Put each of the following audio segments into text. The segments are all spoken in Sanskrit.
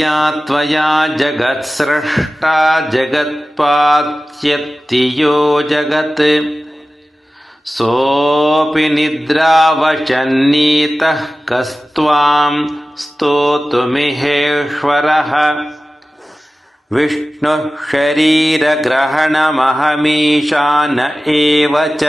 या त्वया जगत्स्रष्टा जगत्पात्यत्तियो जगत्। सोऽपि निद्रावशन्नीतः कस्त्वां स्तोतुमिहेश्वरः। विष्णुः शरीरग्रहणमहमीशान एव च।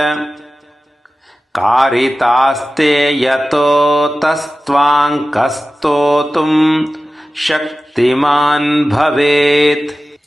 कारितास्ते यतोतस्त्वाङ्कस्तोतुम् शक्तिमान् भवेत्।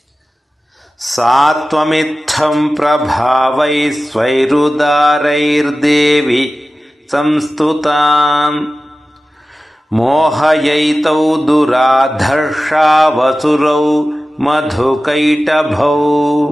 सा त्वमित्थम् प्रभावैः स्वैरुदारैर्देवि संस्तुताम् मोहयैतौ दुराधर्षावसुरौ मधुकैटभौ।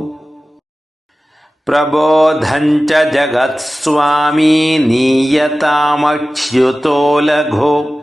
प्रबोधम् च जगत्स्वामी नीयतामच्युतो लघु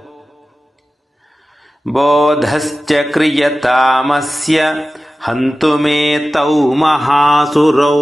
बोधश्च क्रियतामस्य हन्तुमेतौ महासुरौ।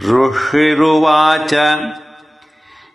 ऋषिरुवाच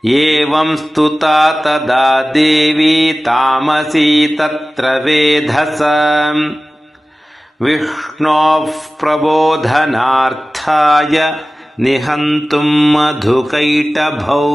एवं स्तुता तदा देवी तामसी तत्र वेधस। विष्णोः प्रबोधनार्थाय निहन्तुम् मधुकैटभौ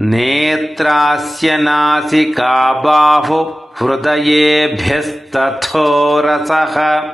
नेत्रास्य नासिका बाहु हृदयेभ्यस्तथोरसः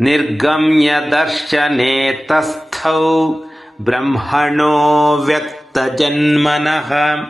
निर्गम्य दर्शने तस्थौ ब्रह्मणो व्यक्तजन्मनः।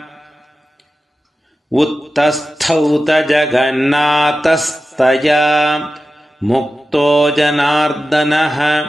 उत्तस्थौ त जगन्नाथस्तया मुक्तो जनार्दनः।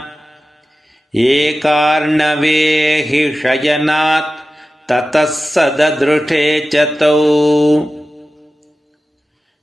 एकार्णवे हि शयनात् ततः स ददृढे च तौ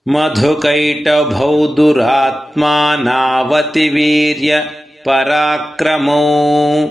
मधुकैटभौ दुरात्मानावतिवीर्य पराक्रमौ।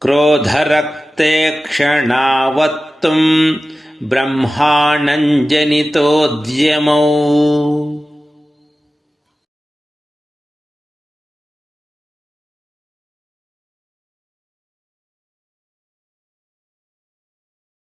क्रोधरक्ते क्षणावत्तुम् ब्रह्माणम् जनितोद्यमौ